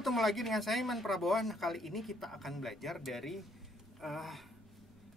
ketemu lagi dengan saya Iman Prabowo. Nah, kali ini kita akan belajar dari uh,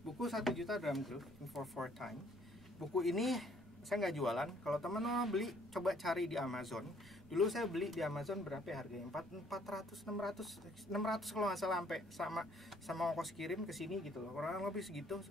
buku 1 juta drum group for four time. Buku ini saya nggak jualan. Kalau teman-teman beli, coba cari di Amazon. Dulu saya beli di Amazon berapa ya harganya? 4, 400, 600, 600 kalau nggak salah sampai sama sama ongkos kirim ke sini gitu loh. Kurang lebih segitu.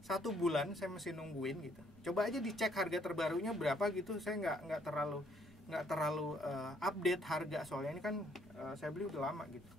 Satu bulan saya masih nungguin gitu. Coba aja dicek harga terbarunya berapa gitu. Saya nggak nggak terlalu nggak terlalu uh, update harga. Soalnya ini kan uh, saya beli udah lama gitu.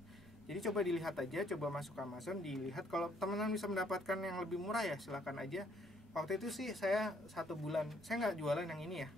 Jadi coba dilihat aja coba masuk Amazon dilihat. Kalau teman-teman bisa mendapatkan yang lebih murah ya silakan aja. Waktu itu sih saya satu bulan saya nggak jualan yang ini ya.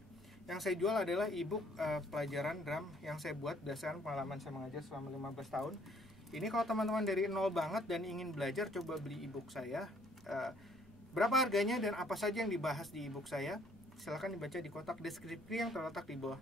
Yang saya jual adalah ebook uh, pelajaran drum yang saya buat berdasarkan pengalaman saya mengajar selama 15 tahun. Ini kalau teman-teman dari nol banget dan ingin belajar coba beli ebook saya. Uh, berapa harganya dan apa saja yang dibahas di ebook saya silahkan dibaca di kotak deskripsi yang terletak di bawah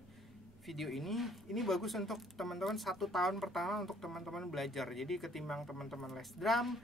video ini ini bagus untuk teman-teman satu tahun pertama untuk teman-teman belajar. Jadi ketimbang teman-teman les drum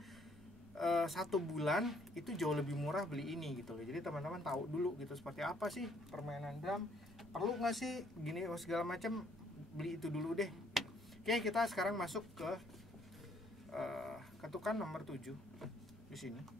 uh, satu bulan itu jauh lebih murah beli ini gitu loh. Jadi teman-teman tahu dulu gitu seperti apa sih permainan drum. Perlu nggak sih gini oh, segala macam beli itu dulu deh. Oke kita sekarang masuk ke uh, ketukan nomor 7 di sini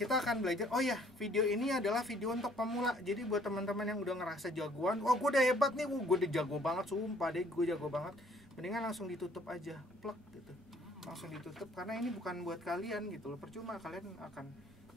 kita akan belajar oh ya video ini adalah video untuk pemula. Jadi buat teman-teman yang udah ngerasa jagoan oh gue udah hebat nih gue udah jago banget sumpah deh gue jago banget. Mendingan langsung ditutup aja plek gitu. Langsung ditutup karena ini bukan buat kalian gitu loh. Percuma kalian akan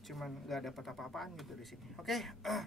cuman nggak dapat apa-apaan gitu di sini. Oke okay.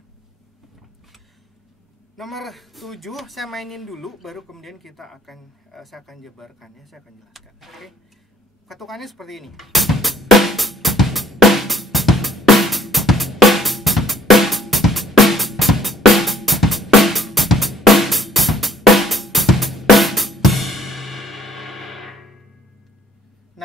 nomor 7 saya mainin dulu baru kemudian kita akan uh, saya akan jabarkan ya saya akan jelaskan. Oke okay. ketukannya seperti ini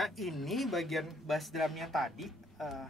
Nah ini bagian bass drumnya tadi uh,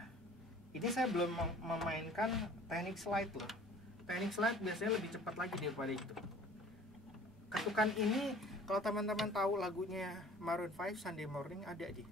Ini saya belum mem memainkan teknik slide loh. Teknik slide biasanya lebih cepat lagi daripada itu. Ketukan ini kalau teman-teman tahu lagunya Maroon 5 Sunday Morning ada di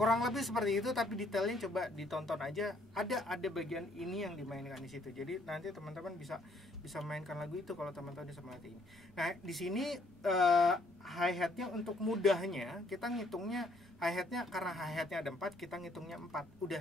kurang lebih seperti itu tapi detailnya coba ditonton aja. Ada ada bagian ini yang dimainkan di situ. Jadi nanti teman-teman bisa bisa mainkan lagu itu kalau teman-teman bisa melatih ini. Nah di sini uh, hi hatnya untuk mudahnya kita ngitungnya hi hatnya karena hi hatnya ada empat kita ngitungnya empat. Udah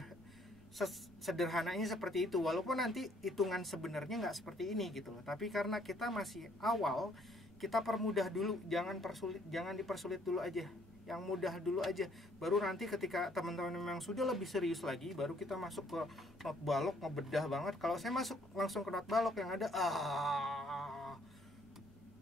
sederhananya seperti itu. Walaupun nanti hitungan sebenarnya nggak seperti ini gitu loh. Tapi karena kita masih awal kita permudah dulu. Jangan persulit jangan dipersulit dulu aja yang mudah dulu aja. Baru nanti ketika teman-teman memang sudah lebih serius lagi baru kita masuk ke not balok ngebedah banget. Kalau saya masuk langsung ke not balok yang ada ah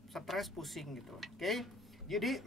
stres pusing gitu oke? Okay? jadi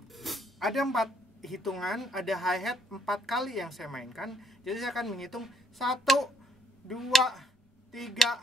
ada empat hitungan ada hi hat empat kali yang saya mainkan. Jadi saya akan menghitung satu dua tiga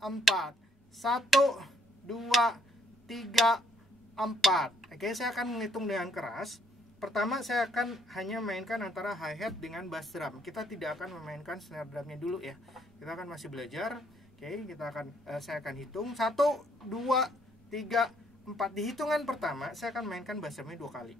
empat. Satu dua tiga empat. Oke? Saya akan menghitung dengan keras Pertama saya akan hanya mainkan antara hi-hat dengan bass drum. Kita tidak akan memainkan snare drumnya dulu ya. Kita akan masih belajar. Oke, kita akan uh, saya akan hitung satu, dua, tiga, empat. Di hitungan pertama saya akan mainkan bass drumnya dua kali.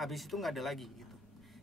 Habis itu nggak ada lagi gitu.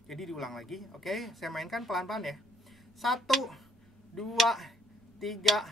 Jadi diulang lagi. Oke, saya mainkan pelan-pelan ya. Satu, dua, tiga,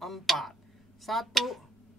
empat. Satu,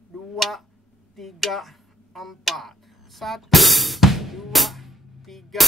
dua, tiga, empat. Satu, dua tiga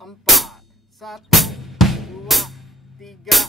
empat. Satu dua tiga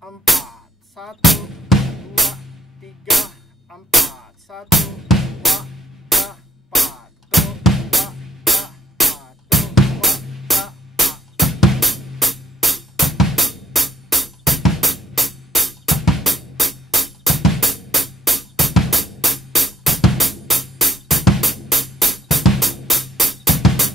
empat. Satu dua tiga empat. Satu dua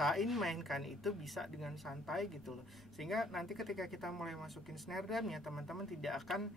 usahain mainkan itu bisa dengan santai gitu loh. Sehingga nanti ketika kita mulai masukin snare drumnya teman-teman tidak akan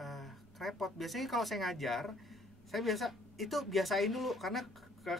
uh, repot biasanya kalau saya ngajar saya biasa itu biasain dulu. Karena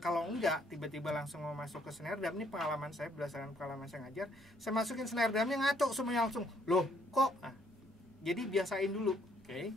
kalau enggak tiba-tiba langsung mau masuk ke snare drum ini pengalaman saya berdasarkan pengalaman saya ngajar saya masukin snare drumnya ngaco semuanya langsung. Loh kok? Nah, jadi biasain dulu oke? Okay?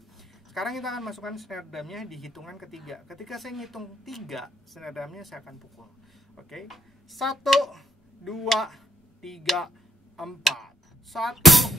sekarang kita akan masukkan snare drumnya di hitungan ketiga. Ketika saya ngitung tiga snare drumnya saya akan pukul oke? Okay? satu dua tiga empat. Satu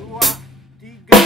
dua tiga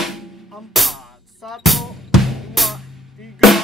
empat. Satu dua tiga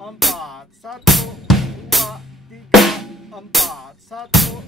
empat. Satu dua tiga empat. Satu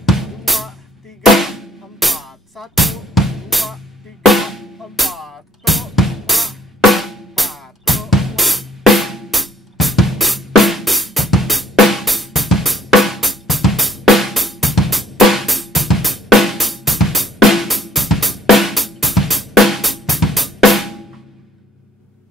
dua tiga empat. Satu dua tiga empat. Tuh empat. Tuh wah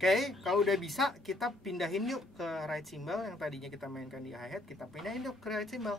Oke, kalau udah bisa kita pindahin yuk ke right cymbal yang tadinya kita mainkan di hi-hat, kita pindahin yuk ke right cymbal.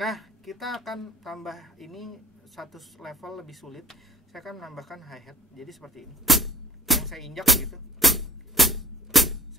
Nah, kita akan tambah ini satu level lebih sulit. Saya akan menambahkan hi-hat. Jadi seperti ini. Yang saya injak gitu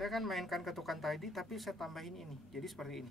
saya akan mainkan ketukan tadi tapi saya tambahin ini. Jadi seperti ini.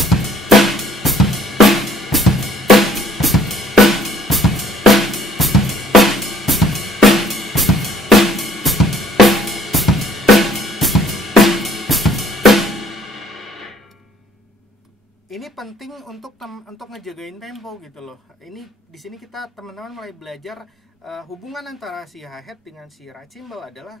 Ini penting untuk tem untuk ngejagain tempo gitu loh. Ini di sini kita teman-teman mulai belajar uh, hubungan antara si hi-hat dengan si right cymbal adalah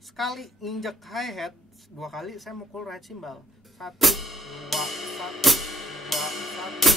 sekali nginjek hi hat dua kali saya mukul right cymbal satu dua satu dua satu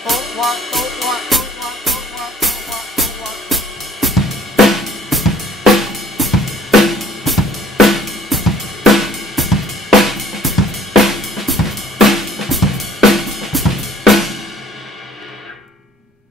tuh wa tuh wa tuh wa tuh wa tuh wa tuh wa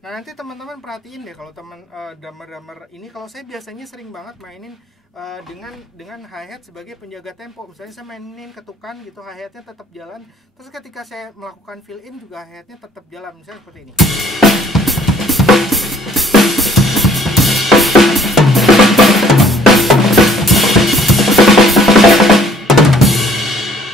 Nah nanti teman-teman perhatiin deh kalau teman uh, drummer-drummer ini kalau saya biasanya sering banget mainin uh, dengan dengan hi-hat sebagai penjaga tempo. Misalnya saya mainin ketukan gitu hi-hatnya tetap jalan. Terus ketika saya melakukan fill in juga hi-hatnya tetap jalan. Misalnya seperti ini.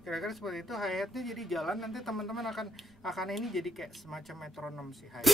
Kira-kira seperti itu hi-hatnya jadi jalan nanti teman-teman akan akan ini jadi kayak semacam metronom sih hi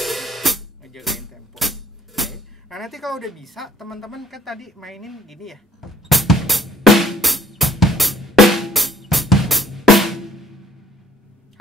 ngejagain tempo. Oke. Nah, nanti kalau udah bisa, teman-teman kan tadi mainin gini ya.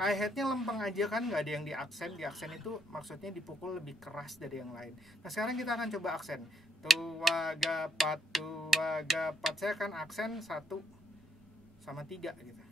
Hi-hatnya lempeng aja kan, nggak ada yang di aksen. Di aksen itu maksudnya dipukul lebih keras dari yang lain. Nah, sekarang kita akan coba aksen. Tua, gapat, tua, gapat. Saya akan aksen satu sama tiga gitu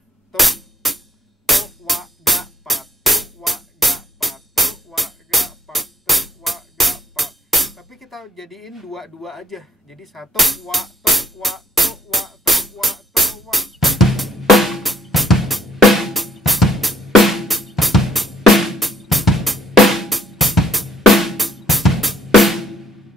kita jadiin dua dua aja. Jadi satu wa tuh wa tuh wa tuh wa tuh wa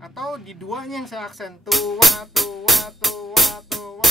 atau di duanya yang saya aksen tua tua tua tua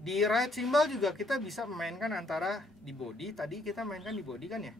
di right cymbal juga kita bisa memainkan antara di body tadi kita mainkan di body kan ya?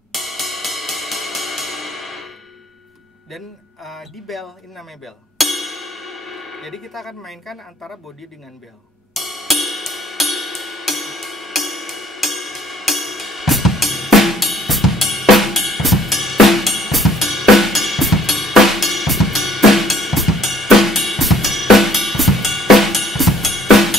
Dan uh, di bell ini namanya bell. Jadi kita akan mainkan antara body dengan bell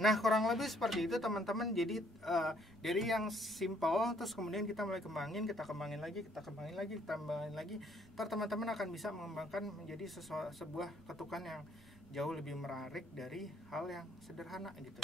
Nah kurang lebih seperti itu teman-teman. Jadi uh, dari yang simple terus kemudian kita mulai kembangin, kita kembangin lagi, kita kembangin lagi, kita kembangin lagi. Ntar teman-teman akan bisa mengembangkan menjadi sebuah ketukan yang jauh lebih menarik dari hal yang sederhana gitu.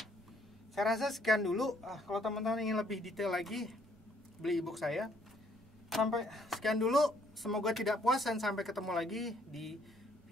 Saya rasa sekian dulu. Uh, kalau teman-teman ingin lebih detail lagi, beli ebook saya. Sampai sekian dulu. Semoga tidak puas dan sampai ketemu lagi di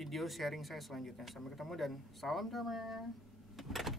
video sharing saya selanjutnya. Sampai ketemu dan salam damai.